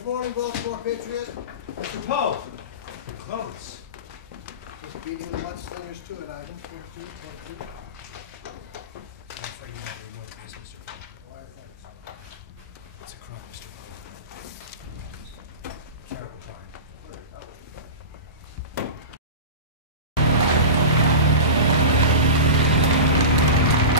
Good morning, Baltimore Patriot. Mr. Poe, close. Just beating the mudslingers to it, Ivan. 22, 22.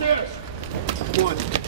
Upstairs. One.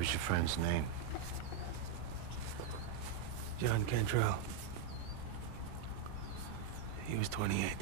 Was your friend's name? John Cantrell. He was 28.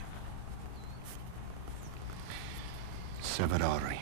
Severed artery.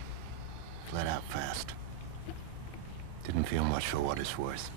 Bled out fast. Didn't feel much for what it's worth.